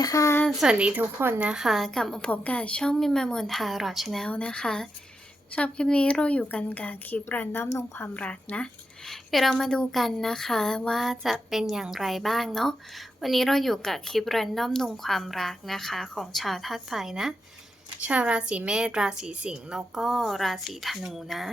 ดีค่ะ สวัสดีทุกคนนะคะ กลับมาพบกับช่องมิมามนทารอชแนลนะคะสำหรับคลิปนี้เราอยู่กันกับคลิปรันด้อมลงความรักนะ เดี๋ยวเรามาดูกันนะคะว่าจะเป็นอย่างไรบ้างเนาะ วันนี้เราอยู่กับคลิปรันด้อมลงความรักนะคะของชาวธาตุไฟนะ ชาวราศีเมษ ราศีสิงห์ แล้วก็ราศีธนูนะ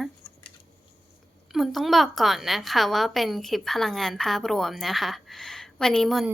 มันต้องบอกก่อนนะคะว่าเป็นคลิปพลังงานภาพรวมนะคะ วันนี้มน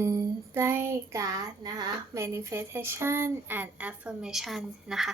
ได้การ์ดนะคะ manifestation and affirmation นะคะ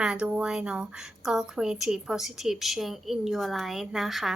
มาด้วยเนาะ ก็ creative positive change in your life นะคะ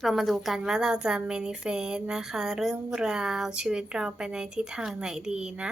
เรามาดูกันว่าเราจะ manifest นะคะ เรื่องราวชีวิตเราไปในทิศทางไหนดีนะ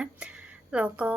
แล้วก็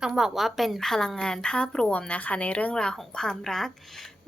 ต้องบอกว่าเป็นพลังงานภาพรวมนะคะ ในเรื่องราวของความรัก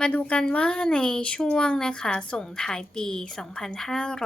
มาดูกันว่าในช่วงนะคะ ส่งท้ายปี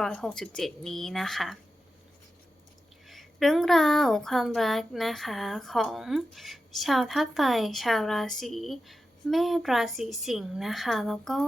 2567 นี้นะคะ เรื่องราวความรักนะคะของชาวธาตุไฟชาวราศีเมษราศีสิงห์นะคะ แล้วก็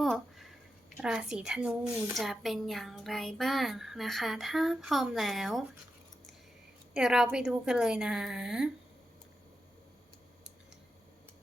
ราศีธนูจะเป็นอย่างไรบ้างนะคะ ถ้าพร้อมแล้ว เดี๋ยวเราไปดูกันเลยนะ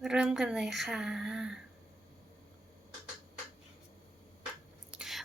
เริ่มกันเลยค่ะ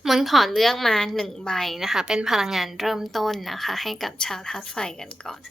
มนขอเลือกมาหนึ่งใบนะคะ เป็นพลังงานเริ่มต้นนะคะ ให้กับชาวธาตุไฟกันก่อน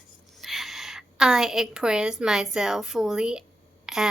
I express myself fully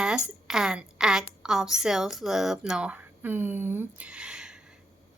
as an act of self love เนาะอืม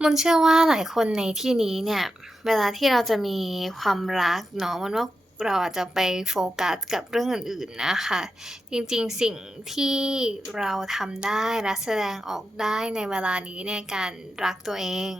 มนเชื่อว่าหลายคนในที่นี้เนี่ย เวลาที่เราจะมีความรักเนาะมันว่า เราอาจจะไปโฟกัสกับเรื่องอื่นๆนะคะ จริงๆสิ่งที่เราทำได้และแสดงออกได้ในเวลานี้ในการรักตัวเอง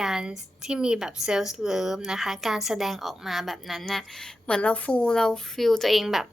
การที่มีแบบเซลฟ์เลิฟนะคะ การแสดงออกมาแบบนั้นน่ะเหมือนเราฟูลเราฟิลตัวเองแบบ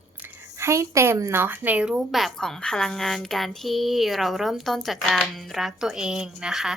ให้เต็มเนาะในรูปแบบของพลังงานการที่เราเริ่มต้นจากการรักตัวเองนะคะ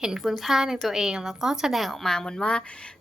เห็นคุณค่าในตัวเองแล้วก็แสดงออกมาเหมือนว่า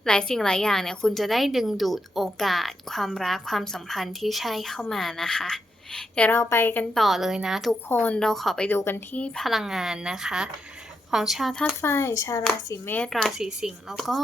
หลายสิ่งหลายอย่างเนี่ยคุณจะได้ดึงดูดโอกาส ความรักความสัมพันธ์ที่ใช่เข้ามานะคะ เดี๋ยวเราไปกันต่อเลยนะ ทุกคนเราขอไปดูกันที่พลังงานนะคะ ของชาวธาตุไฟ ชาวราศีเมษราศีสิงห์แล้วก็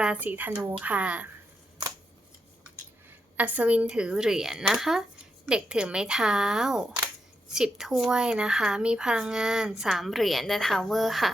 ราศีธนูค่ะ อัศวินถือเหรียญนะคะ เด็กถือไม้เท้า10ถ้วยนะคะ มีพลังงาน3เหรียญ The Tower ค่ะ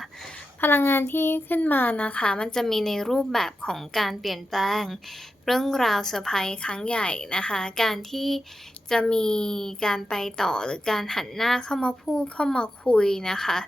พลังงานที่ขึ้นมานะคะ มันจะมีในรูปแบบของการเปลี่ยนแปลง เรื่องราวเซอร์ไพรส์ครั้งใหญ่นะคะ การที่ จะมีการไปต่อหรือการหันหน้าเข้ามาพูดเข้ามาคุยนะคะ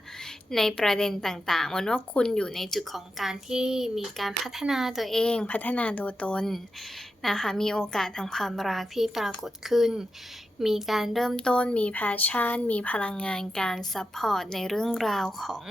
ในประเด็นต่างๆเหมือนว่าคุณอยู่ในจุดของการที่มีการพัฒนาตัวเอง พัฒนาตัวตนนะคะ มีโอกาสทางความรักที่ปรากฏขึ้น มีการเริ่มต้น มีแพชชั่น มีพลังงานการซัพพอร์ตในเรื่องราวของ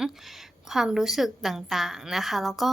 ความรู้สึกต่างๆนะคะ แล้วก็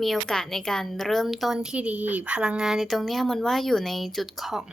มีโอกาสในการเริ่มต้นที่ดี พลังงานในตรงเนี้ยมันว่าอยู่ในจุดของ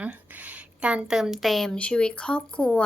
การเติมเต็มชีวิตครอบครัว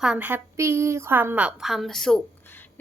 ความแฮปปี้ความแบบความสุข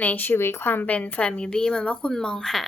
ในชีวิตความเป็นแฟมิลี่มันว่าคุณมองหา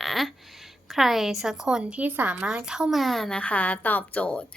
ใครสักคนที่สามารถเข้ามานะคะ ตอบโจทย์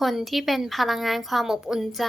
คนที่เป็นพลังงานความอบอุ่นใจ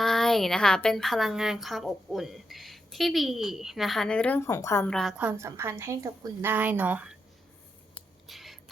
นะคะ เป็นพลังงานความอบอุ่นที่ดีนะคะ ในเรื่องของความรักความสัมพันธ์ให้กับคุณได้เนาะ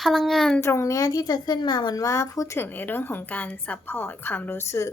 พลังงานตรงเนี้ยที่จะขึ้นมามันว่าพูดถึงในเรื่องของการซัพพอร์ตความรู้สึก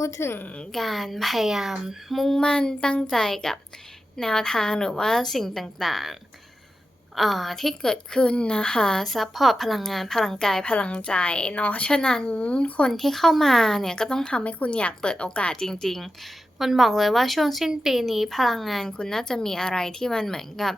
พูดถึงการพยายามมุ่งมั่นตั้งใจกับแนวทางหรือว่าสิ่งต่างๆอ่าที่เกิดขึ้นนะคะซัพพอร์ตพลังงานพลังกายพลังใจเนาะฉะนั้นคนที่เข้ามาเนี่ยก็ต้องทำให้คุณอยากเปิดโอกาสจริง ๆ มันบอกเลยว่าช่วงสิ้นปีนี้พลังงานคุณน่าจะมีอะไรที่มันเหมือนกับ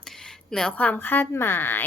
เหนือความคาดหมาย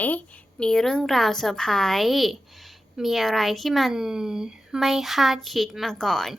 มีเรื่องราวเซอร์ไพรส์มีอะไรที่มันไม่คาดคิดมาก่อน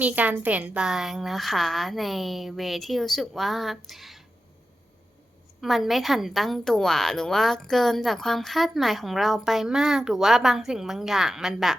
มีการเปลี่ยนแปลงนะคะในเวที่รู้สึกว่า มันไม่ทันตั้งตัว หรือว่าเกินจากความคาดหมายของเราไปมาก หรือว่าบางสิ่งบางอย่างมันแบบ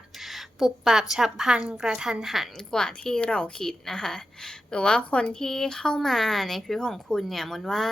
ปุบปับฉับพลันกระทันหันกว่าที่เราคิดนะคะ หรือว่าคนที่เข้ามาในชีวิตของคุณเนี่ยมนว่า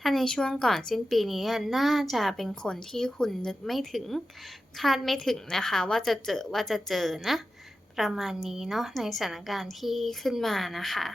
ถ้าในช่วงก่อนสิ้นปีนี้น่าจะเป็นคนที่คุณนึกไม่ถึงคาดไม่ถึงนะคะ ว่าจะเจอว่าจะเจอนะ ประมาณนี้เนาะในสถานการณ์ที่ขึ้นมานะคะ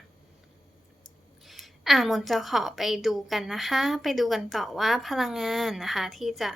อ่ามนจะขอไปดูกันนะคะ ไปดูกันต่อว่าพลังงานนะคะที่จะ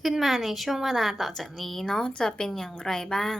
ขึ้นมาในช่วงเวลาต่อจากนี้เนาะจะเป็นอย่างไรบ้าง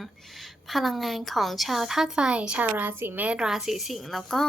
พลังงานของชาวธาตุไฟ ชาวราศีเมษราศีสิงห์แล้วก็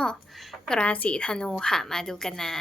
ราศีธนูค่ะมาดูกันนะ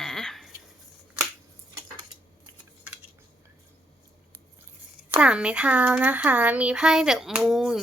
สามไม้เท้านะคะ มีไพ่เดอะมูน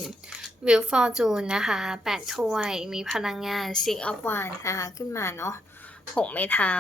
วิลฟอร์จูนนะคะแปดถ้วยมีพลังงานซิกออฟวานนะคะ ขึ้นมาเนาะหกไม้เท้า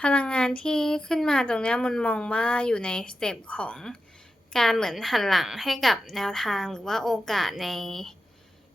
พลังงานที่ขึ้นมาตรงเนี้ยมันมองว่าอยู่ในสเต็ปของการเหมือนหันหลังให้กับแนวทางหรือว่าโอกาสใน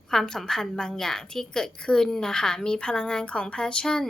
ความสัมพันธ์บางอย่างที่เกิดขึ้นนะคะ มีพลังงานของ passion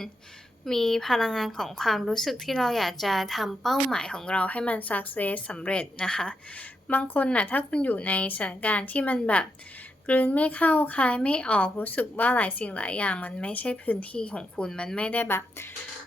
มีพลังงานของความรู้สึกที่เราอยากจะทำเป้าหมายของเราให้มัน success สำเร็จนะคะ บางคนน่ะถ้าคุณอยู่ในสถานการณ์ที่มันแบบ กลืนไม่เข้าคายไม่ออกรู้สึกว่าหลายสิ่งหลายอย่างมันไม่ใช่พื้นที่ของคุณมันไม่ได้แบบ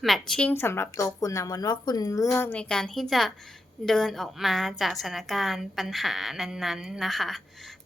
แมทชิ่งสำหรับตัวคุณนะมันว่าคุณเลือกในการที่จะเดินออกมาจากสถานการณ์ปัญหานั้นๆนะคะ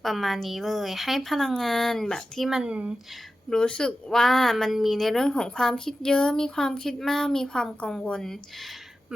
ประมาณนี้เลยให้พลังงานแบบที่มันรู้สึกว่ามันมีในเรื่องของความคิดเยอะ มีความคิดมาก มีความกังวล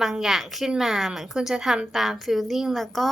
บางอย่างขึ้นมา เหมือนคุณจะทำตาม feeling แล้วก็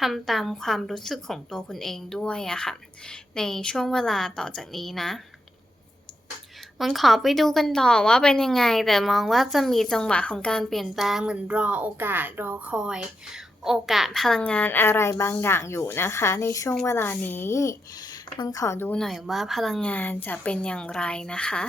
ทำตามความรู้สึกของตัวคุณเองด้วยอะค่ะ ในช่วงเวลาต่อจากนี้นะมันขอไปดูกันต่อว่าเป็นยังไง แต่มองว่าจะมีจังหวะของการเปลี่ยนแปลงเหมือนรอโอกาสรอคอย โอกาสพลังงานอะไรบางอย่างอยู่นะคะ ในช่วงเวลานี้ มันขอดูหน่อยว่าพลังงานจะเป็นอย่างไรนะคะ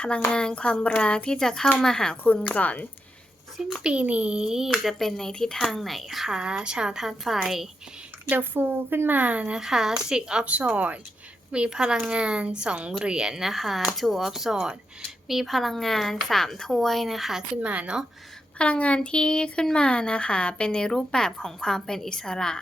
พลังงานความรักที่จะเข้ามาหาคุณก่อน สิ้นปีนี้จะเป็นในทิศทางไหนคะ ชาวธาตุไฟ The Fool ขึ้นมานะคะ Six of Swords มีพลังงาน2เหรียญนนะคะ Two of Swords มีพลังงาน3ถ้วยนะคะขึ้นมาเนาะพลังงานที่ขึ้นมานะคะ เป็นในรูปแบบของความเป็นอิสระ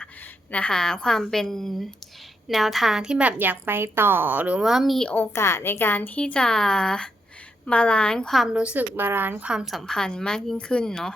นะคะ ความเป็นแนวทางที่แบบอยากไปต่อ หรือว่ามีโอกาสในการที่จะ บาลานซ์ความรู้สึกบาลานซ์ความสัมพันธ์มากยิ่งขึ้นเนาะ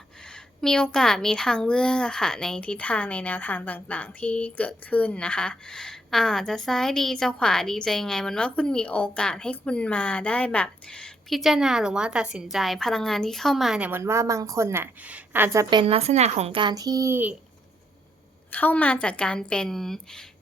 มีโอกาสมีทางเลือกค่ะในทิศทางในแนวทางต่างๆที่เกิดขึ้นนะคะอาจะซ้ายดีจะขวาดีจะยังไง มันว่าคุณมีโอกาสให้คุณมาได้แบบพิจารณาหรือว่าตัดสินใจพลังงานที่เข้ามาเนี่ยมันว่าบางคนน่ะอาจจะเป็นลักษณะของการที่เข้ามาจากการเป็น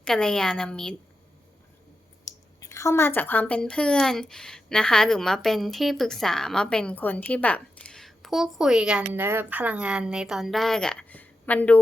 กัลยาณมิตร เข้ามาจากความเป็นเพื่อนนะคะ หรือมาเป็นที่ปรึกษามาเป็นคนที่แบบพูดคุยกันแล้วพลังงานในตอนแรกอะ่ะมันดู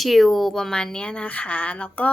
ชิวๆประมาณเนี้ยนะคะ แล้วก็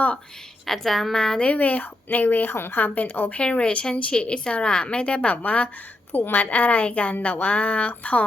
อาจจะมาด้เวในเวของความเป็น open relationship อิสระไม่ได้แบบว่าผูกมัดอะไรกัน แต่ว่าพอ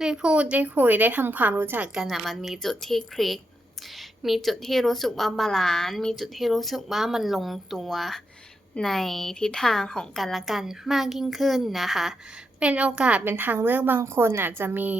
ได้พูดได้คุยได้ทำความรู้จักกันอะมันมีจุดที่คลิก มีจุดที่รู้สึกว่าบาลานซ์มีจุดที่รู้สึกว่ามันลงตัว ในทิศทางของกันและกันมากยิ่งขึ้นนะคะ เป็นโอกาสเป็นทางเลือกบางคนอาจจะมี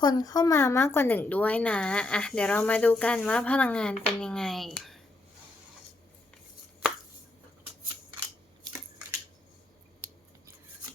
คนเข้ามามากกว่าหนึ่งด้วยนะอะเดี๋ยวเรามาดูกันว่าพลังงานเป็นยังไง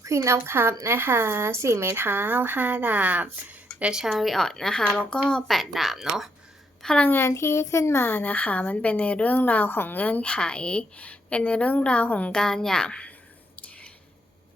Queen of Cup นะคะสี่ไม้เท้าห้าดาบ The Chariot นะคะ แล้วก็แปดดาบเนาะพลังงานที่ขึ้นมานะคะ มันเป็นในเรื่องราวของเงื่อนไขเป็นในเรื่องราวของการอยาก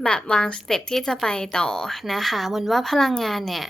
แบบวางสเต็ปที่จะไปต่อนะคะมันว่าพลังงานเนี่ย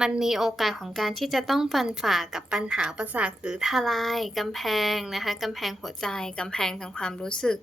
มันมีโอกาสของการที่จะต้องฟันฝ่ากับปัญหาประสาทหรือทลายกำแพงนะคะกำแพงหัวใจกำแพงทางความรู้สึก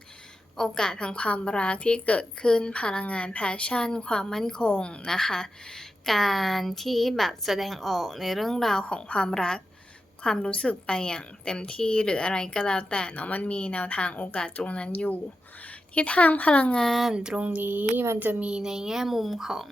โอกาสทางความรักที่เกิดขึ้นพลังงานแพชชั่น ความมั่นคงนะคะ การที่แบบแสดงออกในเรื่องราวของความรัก ความรู้สึกไปอย่างเต็มที่หรืออะไรก็แล้วแต่เนาะมันมีแนวทางโอกาสตรงนั้นอยู่ ทิศทางพลังงานตรงนี้มันจะมีในแง่มุมของ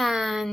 การ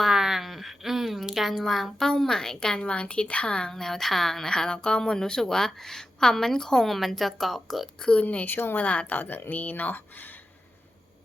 วางอืมการวางเป้าหมาย การวางทิศทางแนวทางนะคะ แล้วก็มนรู้สึกว่าความมั่นคงมันจะก่อเกิดขึ้นในช่วงเวลาต่อจากนี้เนาะ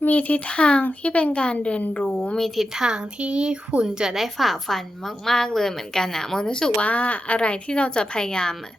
มีทิศทางที่เป็นการเรียนรู้ มีทิศทางที่คุณจะได้ฝ่าฟันมาก ๆ เลยเหมือนกันนะมนรู้สึกว่าอะไรที่เราจะพยายามอะ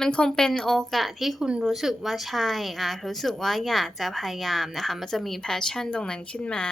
มันคงเป็นโอกาสที่คุณรู้สึกว่าใช่อะรู้สึกว่าอยากจะพยายามนะคะ มันจะมีแพชชั่นตรงนั้นขึ้นมา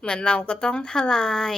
เหมือนเราก็ต้องทลาย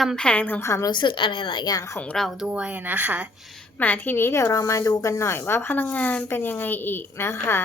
กำแพงทางความรู้สึกอะไรหลายอย่างของเราด้วยนะคะ มาทีนี้เดี๋ยวเรามาดูกันหน่อยว่าพลังงานเป็นยังไงอีกนะคะ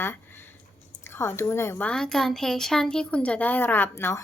ขอดูหน่อยว่าการเทคชั่นที่คุณจะได้รับเนาะ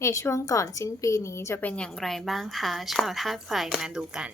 ในช่วงก่อนสิ้นปีนี้จะเป็นอย่างไรบ้างคะชาวธาตุไฟมาดูกัน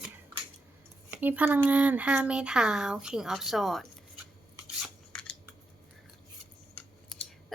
มีพลังงาน 5 ไม้เท้า King of Swords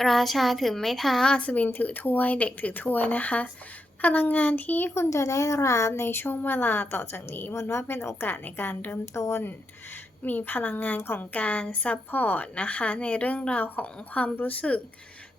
ราชาถือไม้เท้าอัศวินถือถ้วย เด็กถือถ้วยนะคะ พลังงานที่คุณจะได้รับในช่วงเวลาต่อจากนี้มันว่าเป็นโอกาสในการเริ่มต้น มีพลังงานของการซัพพอร์ตนะคะ ในเรื่องราวของความรู้สึก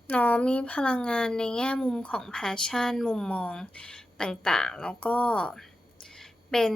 เนาะมีพลังงานในแง่มุมของแพชชั่น มุมมองต่างๆ แล้วก็เป็น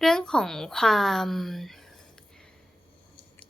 เรื่องของความ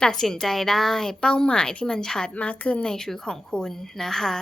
ตัดสินใจได้เป้าหมายที่มันชัดมากขึ้นในชีวิตของคุณนะคะ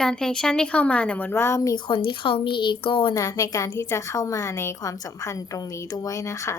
การเทคชั่นที่เข้ามาเนี่ยเหมือนว่ามีคนที่เขามีอีโก้นะในการที่จะเข้ามาในความสัมพันธ์ตรงนี้ด้วยนะคะ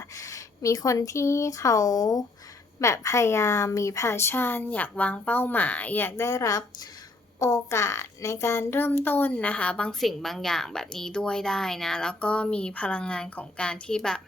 มีคนที่เขาแบบพยายามมีแพชชั่น อยากวางเป้าหมาย อยากได้รับโอกาสในการเริ่มต้นนะคะ บางสิ่งบางอย่างแบบนี้ด้วยได้นะ แล้วก็มีพลังงานของการที่แบบ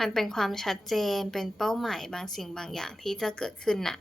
มันเป็นความชัดเจนเป็นเป้าหมาย บางสิ่งบางอย่างที่จะเกิดขึ้นน่ะ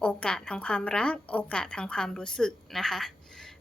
โอกาสทางความรัก โอกาสทางความรู้สึกนะคะ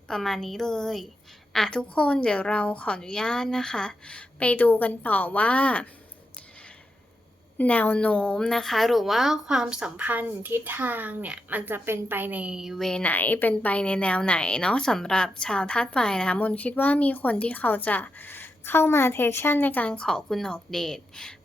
ประมาณนี้เลย อะทุกคนเดี๋ยวเราขออนุญาตนะคะ ไปดูกันต่อว่า แนวโน้มนะคะ หรือว่าความสัมพันธ์ทิศทางเนี่ย มันจะเป็นไปในเวไหนเป็นไปในแนวไหนเนาะสำหรับชาวธาตุไฟนะคะมนคิดว่ามีคนที่เขาจะเข้ามาเทคชั่นในการขอคุณออกเดท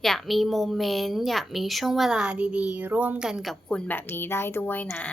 อยากมีโมเมนต์ อยากมีช่วงเวลาดีๆ ร่วมกันกับคุณแบบนี้ได้ด้วยนะ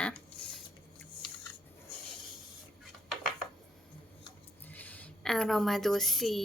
อะเรามาดูสี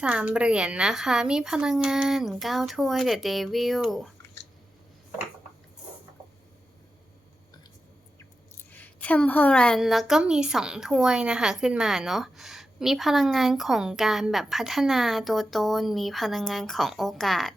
สามเหรียญนนะคะ มีพลังงานเก้าถ้วย The Devil เทมเพ r รนแล้วก็มีสองถ้วยนะคะขึ้นมาเนาะ มีพลังงานของการแบบพัฒนาตัวตน มีพลังงานของโอกาส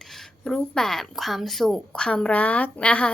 รูปแบบความสุข ความรักนะคะ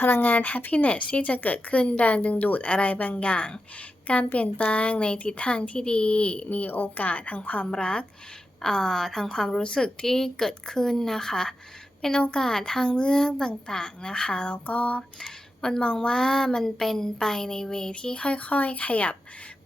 พลังงาน happiness ที่จะเกิดขึ้นแรงดึงดูดอะไรบางอย่าง การเปลี่ยนแปลงในทิศทางที่ดี มีโอกาสทางความรักทางความรู้สึกที่เกิดขึ้นนะคะ เป็นโอกาสทางเลือกต่างๆนะคะ แล้วก็มันมองว่ามันเป็นไปในเวที่ค่อยๆ ขยับ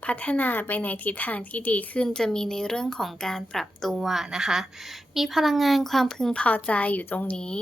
พัฒนาไปในทิศทางที่ดีขึ้นจะมีในเรื่องของการปรับตัวนะคะ มีพลังงานความพึงพอใจอยู่ตรงนี้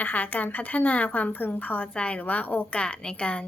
นะคะ การพัฒนาความพึงพอใจหรือว่าโอกาสในการ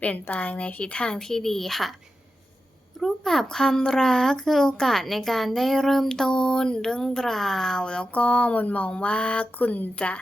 เปลี่ยนแปลงในทิศทางที่ดีค่ะ รูปแบบความรักคือโอกาสในการได้เริ่มต้นเรื่องราว แล้วก็มันมองว่าคุณจะ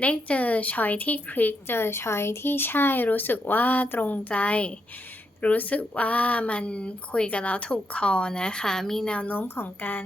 ได้เจอชอยที่คลิกเจอชอยที่ใช่รู้สึกว่าตรงใจ รู้สึกว่ามันคุยกับเราถูกคอนะคะ มีแนวโน้มของการ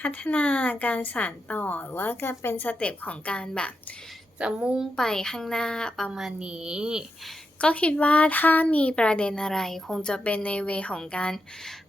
พัฒนาการสานต่อหรือว่าจะเป็นสเต็ปของการแบบ จะมุ่งไปข้างหน้าประมาณนี้ ก็คิดว่าถ้ามีประเด็นอะไรคงจะเป็นในเวของการ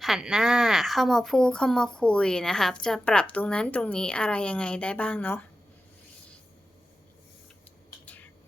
หันหน้าเข้ามาพูดเข้ามาคุยนะคะจะปรับตรงนั้นตรงนี้อะไรยังไงได้บ้างเนาะ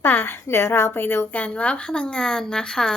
ป่ะเดี๋ยวเราไปดูกันว่าพลังงานนะคะ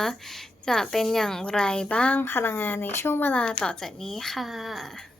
จะเป็นอย่างไรบ้างพลังงานในช่วงเวลาต่อจากนี้ค่ะ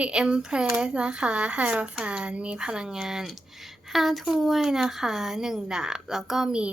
The Empress นะคะไฮโรฟานมีพลังงาน 5 ถ้วยนะคะ 1 ดาบ แล้วก็มี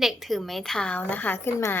เด็กถือไม้เท้านะคะขึ้นมา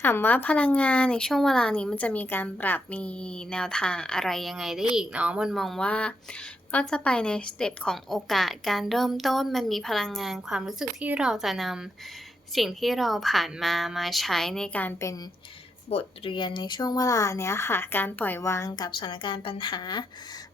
ถามว่าพลังงานในช่วงเวลานี้มันจะมีการปรับมีแนวทางอะไรยังไงได้อีกเนาะมันมองว่า ก็จะไปในสเต็ปของโอกาสการเริ่มต้นมันมีพลังงานความรู้สึกที่เราจะนำสิ่งที่เราผ่านมามาใช้ในการเป็น บทเรียนในช่วงเวลาเนี้ยค่ะ การปล่อยวางกับสถานการณ์ปัญหา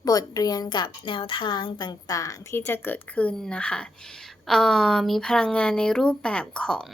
บทเรียนกับแนวทางต่างๆ ที่จะเกิดขึ้นนะคะมีพลังงานในรูปแบบของ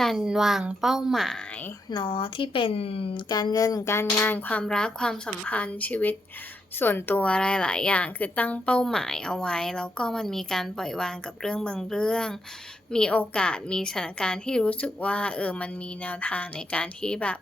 การวางเป้าหมายเนาะที่เป็นการเงินการงานความรักความสัมพันธ์ชีวิต ส่วนตัวหลาย ๆ อย่างคือตั้งเป้าหมายเอาไว้ แล้วก็มันมีการปล่อยวางกับเรื่องบางเรื่อง มีโอกาสมีสถานการณ์ที่รู้สึกว่าเออมันมีแนวทางในการที่แบบ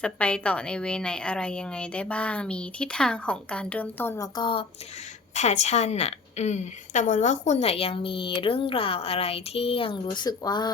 จะไปต่อในเวไหนอะไรยังไงได้บ้าง มีทิศทางของการเริ่มต้นแล้วก็แพชชั่นอะอืม แต่มนว่าคุณอะยังมีเรื่องราวอะไรที่ยังรู้สึกว่า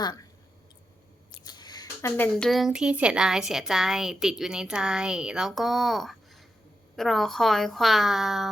มันเป็นเรื่องที่เสียดายเสียใจติดอยู่ในใจ แล้วก็ รอคอยควา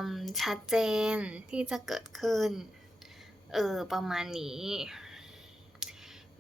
มชัดเจนที่จะเกิดขึ้น เออ ประมาณนี้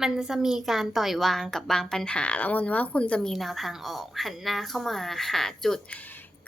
มันจะมีการปล่อยวางกับบางปัญหา แล้วมันว่าคุณจะมีแนวทางออก หันหน้าเข้ามาหาจุด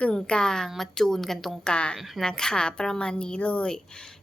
กึ่งกลางมาจูนกันตรงกลางนะคะ ประมาณนี้เลย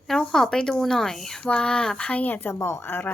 เราขอไปดูหน่อยว่าไพ่อยากจะบอกอะไร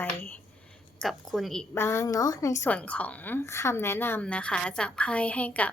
กับคุณอีกบ้างเนาะในส่วนของคำแนะนำนะคะ จากไพ่ให้กับ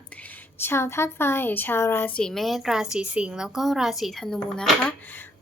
ชาวธาตุไฟ ชาวราศีเมษ ราศีสิงห์ แล้วก็ราศีธนูนะคะ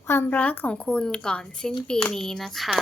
ความรักของคุณก่อนสิ้นปีนี้นะคะ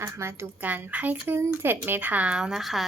อะมาดูกันไพ่ขึ้น 7 ไม้เท้านะคะ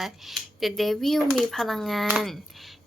The Devil มีพลังงาน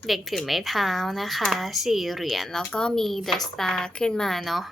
เด็กถือไม้เท้านะคะสี่เหรียญ แล้วก็มี The Star ขึ้นมาเนาะ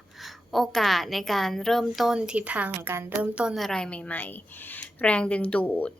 โอกาสในการเริ่มต้นทิศทางของการเริ่มต้นอะไรใหม่ ๆ แรงดึงดูด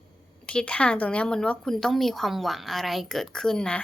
ทิศทางตรงนี้มันว่าคุณต้องมีความหวังอะไรเกิดขึ้นนะ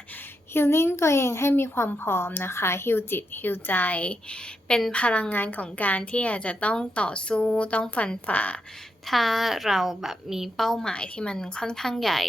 ฮิลลิ่งตัวเองให้มีความพร้อมนะคะฮิลจิตฮิลใจ เป็นพลังงานของการที่อาจจะต้องต่อสู้ต้องฟันฝ่า ถ้าเราแบบมีเป้าหมายที่มันค่อนข้างใหญ่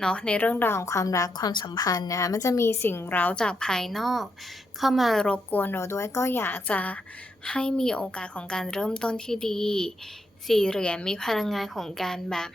เนาะในเรื่องราวของความรักความสัมพันธ์นะมันจะมีสิ่งเร้าจากภายนอก เข้ามารบกวนเราด้วยก็อยากจะให้มีโอกาสของการเริ่มต้นที่ดีสี่เหรียญมีพลังงานของการแบบ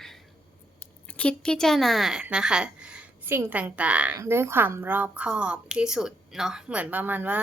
คิดพิจารณานะคะ สิ่งต่างๆ ด้วยความรอบคอบที่สุดเนาะเหมือนประมาณว่า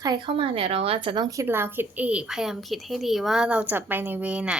ใครเข้ามาเนี่ยเราอาจจะต้องคิดแล้วคิดอีก พยายามคิดให้ดีว่าเราจะไปในเวไหน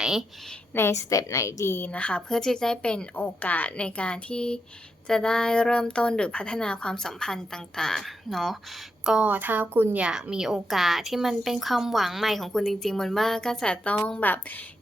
ในสเต็ปไหนดีนะคะ เพื่อที่จะได้เป็นโอกาสในการที่จะได้เริ่มต้นหรือพัฒนาความสัมพันธ์ต่างๆ เนาะก็ถ้าคุณอยากมีโอกาสที่มันเป็นความหวังใหม่ของคุณจริงๆมนว่าก็จะต้องแบบ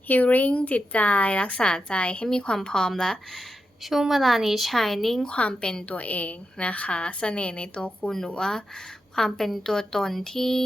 healing จิตใจรักษาใจให้มีความพร้อมและ ช่วงเวลานี้ shining ความเป็นตัวเองนะคะเสน่ห์ในตัวคุณหรือว่า ความเป็นตัวตนที่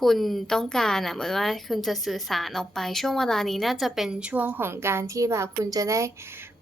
คุณต้องการอะเหมือนว่าคุณจะสื่อสารออกไป ช่วงเวลานี้น่าจะเป็นช่วงของการที่แบบคุณจะได้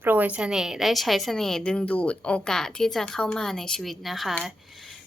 โปรยเสน่ห์ได้ใช้เสน่ห์ดึงดูดโอกาสที่จะเข้ามาในชีวิตนะคะ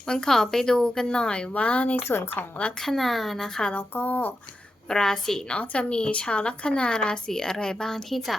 มันขอไปดูกันหน่อยว่าในส่วนของลัคนานะคะ แล้วก็ราศีเนาะจะมีชาวลัคนาราศีอะไรบ้างที่จะ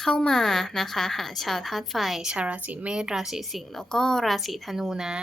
เข้ามานะคะ หาชาวธาตุไฟ ชาวราศีเมษราศีสิงห์แล้วก็ราศีธนูนะ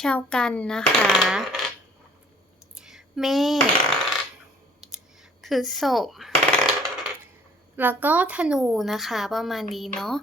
ชาวกันนะคะ เมษคือศพแล้วก็ธนูนะคะประมาณนี้เนาะ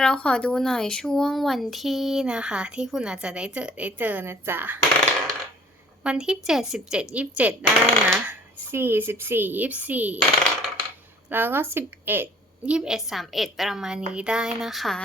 เราขอดูหน่อยช่วงวันที่นะคะ ที่คุณอาจจะได้เจอได้เจอนะจ๊ะ วันที่7 17 27ได้นะ4 14 24แล้วก็11 21 31 ประมาณนี้ได้นะคะ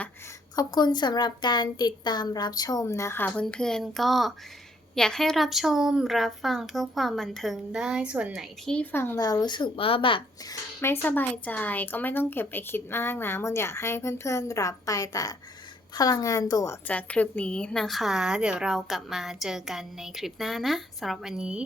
ขอบคุณสำหรับการติดตามรับชมนะคะเพื่อนๆก็อยากให้รับชมรับฟังเพื่อความบันเทิงได้ส่วนไหนที่ฟังแล้วรู้สึกว่าแบบไม่สบายใจก็ไม่ต้องเก็บไปคิดมากนะมันอยากให้เพื่อนๆรับไปแต่พลังงานบวกจากคลิปนี้นะคะ เดี๋ยวเรากลับมาเจอกันในคลิปหน้านะสำหรับวันนี้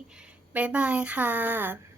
บ๊ายบายค่ะ